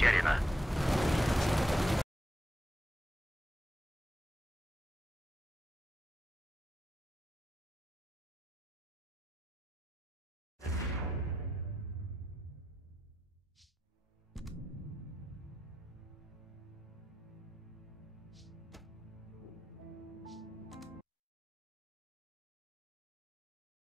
потеряно.